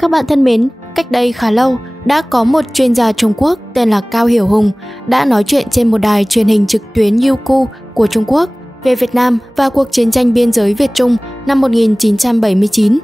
Các bạn thân mến, cách đây khá lâu, đã có một chuyên gia Trung Quốc tên là Cao Hiểu Hùng đã nói chuyện trên một đài truyền hình trực tuyến Youku của Trung Quốc về Việt Nam và cuộc chiến tranh biên giới Việt Trung năm 1979.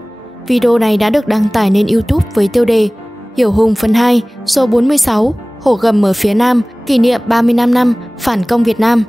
Video này đã được đăng tải lên YouTube với tiêu đề Hiểu Hùng phần 2, số 46, Hổ gầm ở phía Nam, kỷ niệm 35 năm phản công Việt Nam.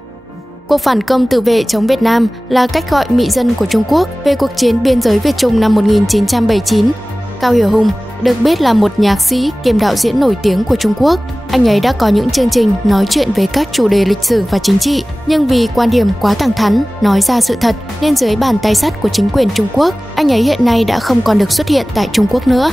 Cuộc phản công tự vệ chống Việt Nam là cách gọi mị dân của Trung Quốc về cuộc chiến biên giới Việt Trung năm 1979. Cao Hiểu Hùng được biết là một nhạc sĩ kiêm đạo diễn nổi tiếng của Trung Quốc. Anh ấy đã có những chương trình nói chuyện về các chủ đề lịch sử và chính trị, nhưng vì quan điểm quá thẳng thắn, nói ra sự thật nên dưới bàn tay sắt của chính quyền Trung Quốc, anh ấy hiện nay đã không còn được xuất hiện tại Trung Quốc nữa.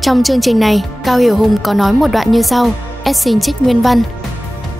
Trong chương trình này, Cao Hiểu Hùng có nói một đoạn như sau, S xin trích nguyên văn.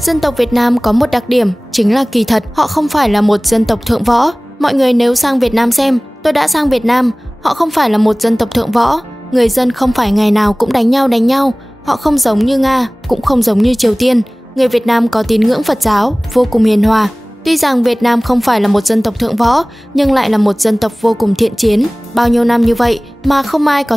Dân tộc Việt Nam có một đặc điểm, chính là kỳ thật họ không phải là một dân tộc thượng võ. Mọi người nếu sang Việt Nam xem, tôi đã sang Việt Nam, họ không phải là một dân tộc thượng võ, người dân không phải ngày nào cũng đánh nhau đánh nhau, họ không giống như Nga, cũng không giống như Triều Tiên. Người Việt Nam có tín ngưỡng Phật giáo, vô cùng hiền hòa. Tuy rằng Việt Nam không phải là một dân tộc thượng võ, nhưng lại là một dân tộc vô cùng thiện chiến. Bao nhiêu năm như vậy mà không ai có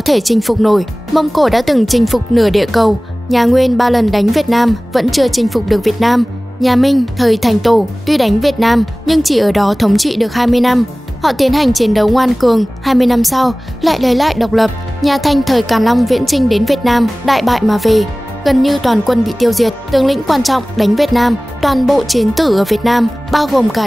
thể chinh phục nổi. Mông Cổ đã từng chinh phục nửa địa cầu, nhà Nguyên ba lần đánh Việt Nam vẫn chưa chinh phục được Việt Nam. Nhà Minh, thời thành tổ, tuy đánh Việt Nam nhưng chỉ ở đó thống trị được 20 năm. Họ tiến hành chiến đấu ngoan cường, 20 năm sau lại lấy lại độc lập, nhà Thanh thời Càn Long viễn chinh đến Việt Nam, đại bại mà về. Gần như toàn quân bị tiêu diệt, tướng lĩnh quan trọng đánh Việt Nam, toàn bộ chiến tử ở Việt Nam, bao gồm cả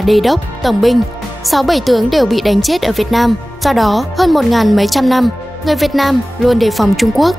đề đốc, tổng binh. 6-7 tướng đều bị đánh chết ở Việt Nam, do đó hơn một ngàn mấy trăm năm, người Việt Nam luôn đề phòng Trung Quốc.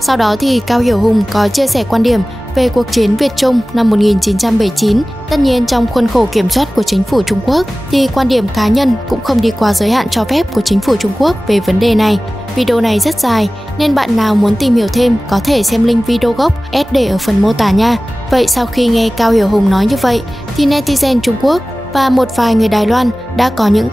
Sau đó thì Cao Hiểu Hùng có chia sẻ quan điểm về cuộc chiến Việt Trung năm 1979. Tất nhiên trong khuôn khổ kiểm soát của chính phủ Trung Quốc, thì quan điểm cá nhân cũng không đi qua giới hạn cho phép của chính phủ Trung Quốc về vấn đề này. Video này rất dài, nên bạn nào muốn tìm hiểu thêm có thể xem link video gốc S để ở phần mô tả nha. Vậy sau khi nghe Cao Hiểu Hùng nói như vậy, thì netizen Trung Quốc và một vài người Đài Loan đã có những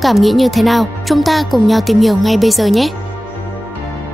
cảm nghĩ như thế nào? Chúng ta cùng nhau tìm hiểu ngay bây giờ nhé.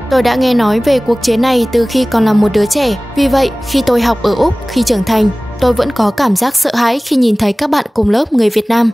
Tôi đã nghe nói về cuộc chiến này từ khi còn là một đứa trẻ, vì vậy khi tôi học ở Úc khi trưởng thành, tôi vẫn có cảm giác sợ hãi khi nhìn thấy các bạn cùng lớp người Việt Nam.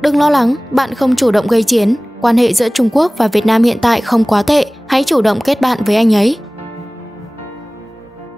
Đừng lo lắng, bạn không chủ động gây chiến, quan hệ giữa Trung Quốc và Việt Nam hiện tại không quá tệ, hãy chủ động kết bạn với anh ấy.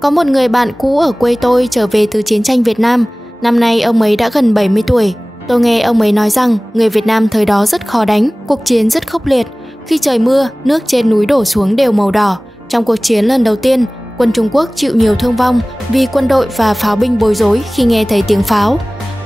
Có một người bạn cũ ở quê tôi trở về từ chiến tranh Việt Nam, năm nay ông ấy đã gần 70 tuổi. Tôi nghe ông ấy nói rằng người Việt Nam thời đó rất khó đánh, cuộc chiến rất khốc liệt, khi trời mưa, nước trên núi đổ xuống đều màu đỏ. Trong cuộc chiến lần đầu tiên, quân Trung Quốc chịu nhiều thương vong vì quân đội và pháo binh bối rối khi nghe thấy tiếng pháo.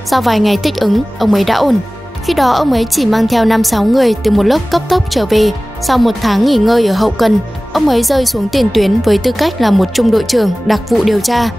Sau vài ngày thích ứng, ông ấy đã ổn. Khi đó ông ấy chỉ mang theo 5-6 người từ một lớp cấp tốc trở về. Sau một tháng nghỉ ngơi ở hậu cần, ông ấy rơi xuống tiền tuyến với tư cách là một trung đội trưởng đặc vụ điều tra.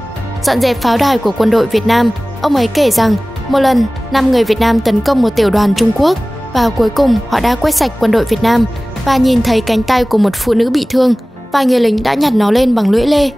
Dọn dẹp pháo đài của quân đội Việt Nam, ông ấy kể rằng một lần, năm người Việt Nam tấn công một tiểu đoàn Trung Quốc và cuối cùng họ đã quét sạch quân đội Việt Nam và nhìn thấy cánh tay của một phụ nữ bị thương, vài người lính đã nhặt nó lên bằng lưỡi lê.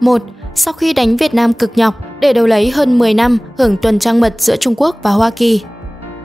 Một, Sau khi đánh Việt Nam cực nhọc để đầu lấy hơn 10 năm hưởng tuần trăng mật giữa Trung Quốc và Hoa Kỳ.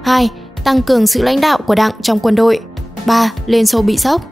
2. Tăng cường sự lãnh đạo của đảng trong quân đội. 3. Liên Xô bị sốc.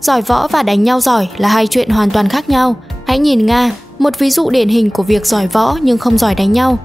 Giỏi võ và đánh nhau giỏi là hai chuyện hoàn toàn khác nhau. Hãy nhìn Nga, một ví dụ điển hình của việc giỏi võ nhưng không giỏi đánh nhau.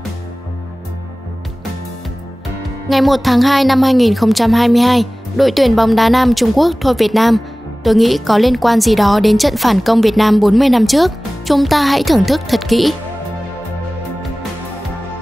Ngày 1 tháng 2 năm 2022, đội tuyển bóng đá nam Trung Quốc thua Việt Nam. Tôi nghĩ có liên quan gì đó đến trận phản công Việt Nam 40 năm trước. Chúng ta hãy thưởng thức thật kỹ.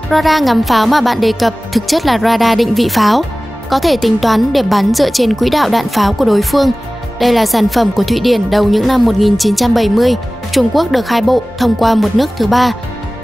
Radar ngắm pháo mà bạn đề cập thực chất là radar định vị pháo, có thể tính toán điểm bắn dựa trên quỹ đạo đạn pháo của đối phương. Đây là sản phẩm của Thụy Điển đầu những năm 1970. Trung Quốc được hai bộ thông qua một nước thứ ba.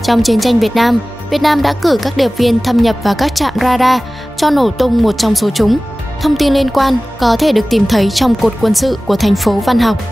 Trong chiến tranh Việt Nam, Việt Nam đã cử các điệp viên thâm nhập vào các trạm radar cho nổ tung một trong số chúng. Thông tin liên quan có thể được tìm thấy trong cột quân sự của thành phố Văn Học.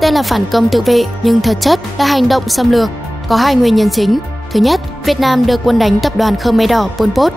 Tên là phản công tự vệ nhưng thật chất là hành động xâm lược. Có hai nguyên nhân chính. Thứ nhất, Việt Nam được quân đánh tập đoàn Khmer Đỏ Pol Pot.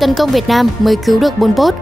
Tấn công Việt Nam mới cứu được Pol Pot.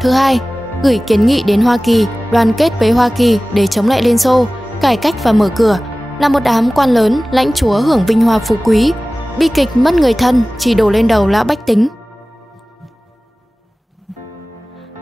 Thứ hai, gửi kiến nghị đến Hoa Kỳ đoàn kết với Hoa Kỳ để chống lại Liên Xô, cải cách và mở cửa là một đám quan lớn lãnh chúa hưởng vinh hoa phú quý bi kịch mất người thân chỉ đổ lên đầu lão bách tính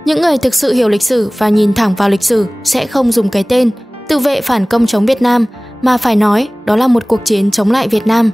những người thực sự hiểu lịch sử và nhìn thẳng vào lịch sử sẽ không dùng cái tên tự vệ phản công chống Việt Nam mà phải nói đó là một cuộc chiến chống lại Việt Nam.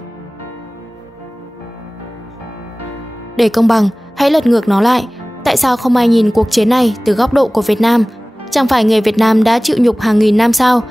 Để công bằng, hãy lật ngược nó lại, tại sao không ai nhìn cuộc chiến này từ góc độ của Việt Nam? Chẳng phải người Việt Nam đã chịu nhục hàng nghìn năm sao?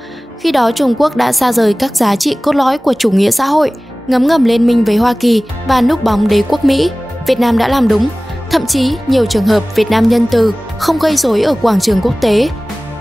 Khi đó Trung Quốc đã xa rời các giá trị cốt lõi của chủ nghĩa xã hội, ngấm ngầm liên minh với Hoa Kỳ và núp bóng đế quốc Mỹ. Việt Nam đã làm đúng, thậm chí nhiều trường hợp Việt Nam nhân từ, không gây rối ở quảng trường quốc tế.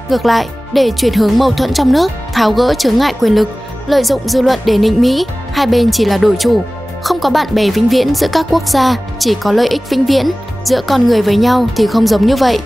Ngược lại, để chuyển hướng mâu thuẫn trong nước, tháo gỡ chướng ngại quyền lực, lợi dụng dư luận để nịnh Mỹ, hai bên chỉ là đổi chủ, không có bạn bè vĩnh viễn giữa các quốc gia, chỉ có lợi ích vĩnh viễn, giữa con người với nhau thì không giống như vậy.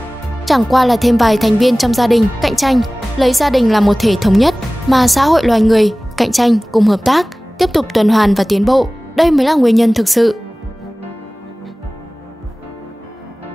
Chẳng qua là thêm vài thành viên trong gia đình cạnh tranh, lấy gia đình là một thể thống nhất mà xã hội loài người cạnh tranh cùng hợp tác, tiếp tục tuần hoàn và tiến bộ. Đây mới là nguyên nhân thực sự.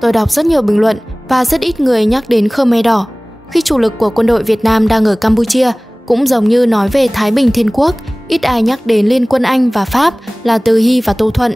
Tôi đọc rất nhiều bình luận và rất ít người nhắc đến Khmer Đỏ. Khi chủ lực của quân đội Việt Nam đang ở Campuchia, cũng giống như nói về Thái Bình Thiên Quốc, ít ai nhắc đến Liên quân Anh và Pháp là Từ Hy và Tô Thuận.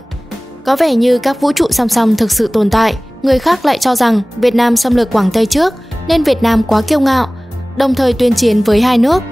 Có vẻ như các vũ trụ song song thực sự tồn tại, người khác lại cho rằng Việt Nam xâm lược Quảng Tây trước nên Việt Nam quá kiêu ngạo, đồng thời tuyên chiến với hai nước.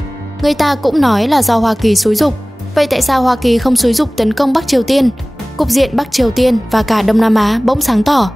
Người ta cũng nói là do Hoa Kỳ xúi dục. Vậy tại sao Hoa Kỳ không xúi dục tấn công Bắc Triều Tiên? Cục diện Bắc Triều Tiên và cả Đông Nam Á bỗng sáng tỏ.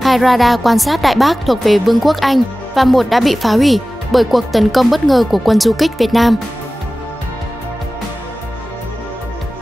Hai radar quan sát Đại Bác thuộc về Vương quốc Anh và một đã bị phá hủy bởi cuộc tấn công bất ngờ của quân du kích Việt Nam.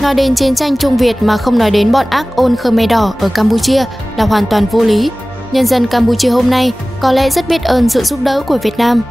Nói đến chiến tranh Trung Việt mà không nói đến bọn ác ôn Khmer Đỏ ở Campuchia là hoàn toàn vô lý. Nhân dân Campuchia hôm nay có lẽ rất biết ơn sự giúp đỡ của Việt Nam.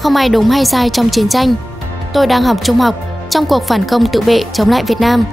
Không ai đúng hay sai trong chiến tranh. Tôi đang học trung học trong cuộc phản công tự vệ chống lại Việt Nam.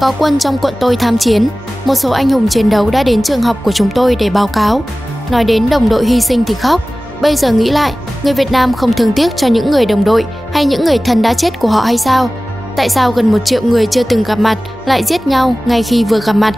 Có quân trong quận tôi tham chiến, một số anh hùng chiến đấu đã đến trường học của chúng tôi để báo cáo. Nói đến đồng đội hy sinh thì khóc. Bây giờ nghĩ lại, người Việt Nam không thương tiếc cho những người đồng đội hay những người thân đã chết của họ hay sao? Tại sao gần một triệu người chưa từng gặp mặt lại giết nhau ngay khi vừa gặp mặt?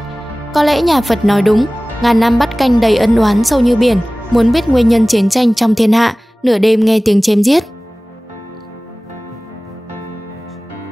Có lẽ nhà Phật nói đúng, ngàn năm bắt canh đầy ân oán sâu như biển, muốn biết nguyên nhân chiến tranh trong thiên hạ, nửa đêm nghe tiếng chém giết.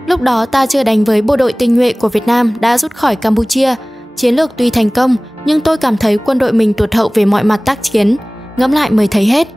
Lúc đó ta chưa đánh với bộ đội tinh nhuệ của Việt Nam đã rút khỏi Campuchia. Chiến lược tuy thành công, nhưng tôi cảm thấy quân đội mình tụt hậu về mọi mặt tác chiến. Ngẫm lại mới thấy hết.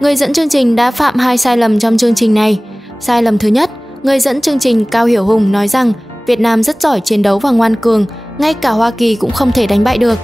Người dẫn chương trình đã phạm hai sai lầm trong chương trình này. Sai lầm thứ nhất, người dẫn chương trình Cao Hiểu Hùng nói rằng Việt Nam rất giỏi chiến đấu và ngoan cường, ngay cả Hoa Kỳ cũng không thể đánh bại được.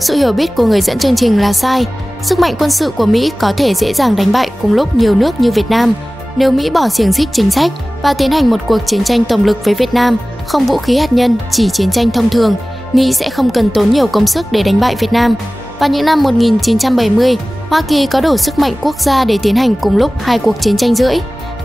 Sự hiểu biết của người dẫn chương trình là sai. Sức mạnh quân sự của Mỹ có thể dễ dàng đánh bại cùng lúc nhiều nước như Việt Nam. Nếu Mỹ bỏ xiềng xích chính sách và tiến hành một cuộc chiến tranh tổng lực với Việt Nam, không vũ khí hạt nhân, chỉ chiến tranh thông thường, Mỹ sẽ không cần tốn nhiều công sức để đánh bại Việt Nam. Vào những năm 1970, Hoa Kỳ có đủ sức mạnh quốc gia để tiến hành cùng lúc hai cuộc chiến tranh rưỡi,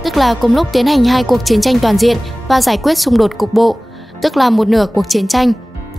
tức là cùng lúc tiến hành hai cuộc chiến tranh toàn diện và giải quyết xung đột cục bộ, tức là một nửa cuộc chiến tranh,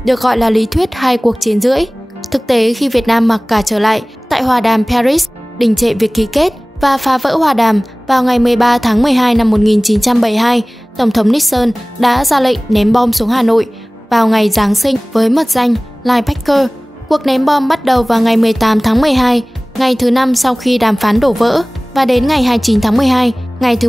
được gọi là lý thuyết hai cuộc chiến rưỡi. Thực tế khi Việt Nam mặc cả trở lại tại hòa đàm Paris, đình trệ việc ký kết và phá vỡ hòa đàm vào ngày 13 tháng 12 năm 1972, Tổng thống Nixon đã ra lệnh ném bom xuống Hà Nội vào ngày Giáng sinh với mật danh Linebacker. Cuộc ném bom bắt đầu vào ngày 18 tháng 12 ngày thứ năm sau khi đàm phán đổ vỡ và đến ngày 29 tháng 12, ngày thứ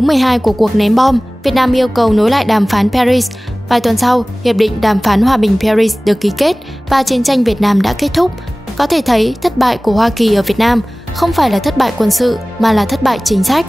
12 của cuộc ném bom, Việt Nam yêu cầu nối lại đàm phán Paris. Vài tuần sau, hiệp định đàm phán hòa bình Paris được ký kết và chiến tranh Việt Nam đã kết thúc. Có thể thấy thất bại của Hoa Kỳ ở Việt Nam không phải là thất bại quân sự mà là thất bại chính sách.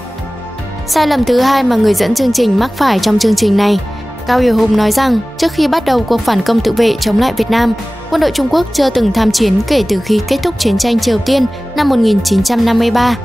Sai lầm thứ hai mà người dẫn chương trình mắc phải trong chương trình này Cao Hiểu Hùng nói rằng trước khi bắt đầu cuộc phản công tự vệ chống lại Việt Nam, quân đội Trung Quốc chưa từng tham chiến kể từ khi kết thúc chiến tranh Triều Tiên năm 1953.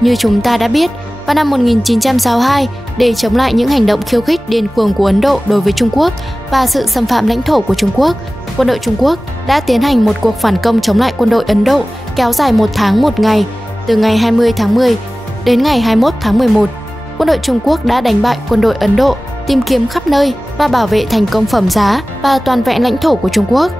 Như chúng ta đã biết, vào năm 1962, để chống lại những hành động khiêu khích điên cuồng của Ấn Độ đối với Trung Quốc và sự xâm phạm lãnh thổ của Trung Quốc, quân đội Trung Quốc đã tiến hành một cuộc phản công chống lại quân đội Ấn Độ kéo dài một tháng một ngày, từ ngày 20 tháng 10 đến ngày 21 tháng 11. Quân đội Trung Quốc đã đánh bại quân đội Ấn Độ tìm kiếm khắp nơi và bảo vệ thành công phẩm giá và toàn vẹn lãnh thổ của Trung Quốc.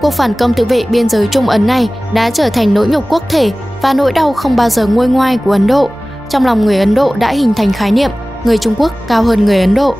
Cuộc phản công tự vệ biên giới Trung Ấn này đã trở thành nỗi nhục quốc thể và nỗi đau không bao giờ nguôi ngoai của Ấn Độ. Trong lòng người Ấn Độ đã hình thành khái niệm người Trung Quốc cao hơn người Ấn Độ.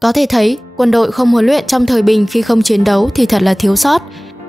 Có thể thấy, quân đội không huấn luyện trong thời bình khi không chiến đấu thì thật là thiếu sót.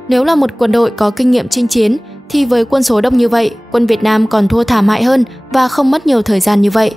Nếu là một quân đội có kinh nghiệm chinh chiến, thì với quân số đông như vậy, quân Việt Nam còn thua thảm hại hơn và không mất nhiều thời gian như vậy.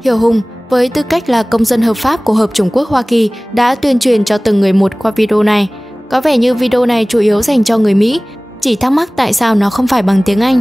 Hiểu Hùng, với tư cách là công dân hợp pháp của Hợp Chủng Quốc Hoa Kỳ, đã tuyên truyền cho từng người một qua video này. Có vẻ như video này chủ yếu dành cho người Mỹ, chỉ thắc mắc tại sao nó không phải bằng tiếng Anh.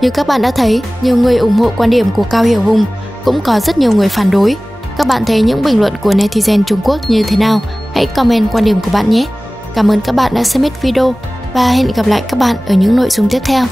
Như các bạn đã thấy, nhiều người ủng hộ quan điểm của Cao Hiểu Hùng, cũng có rất nhiều người phản đối. Các bạn thấy những bình luận của netizen Trung Quốc như thế nào? Hãy comment quan điểm của bạn nhé. Cảm ơn các bạn đã xem hết video và hẹn gặp lại các bạn ở những nội dung tiếp theo.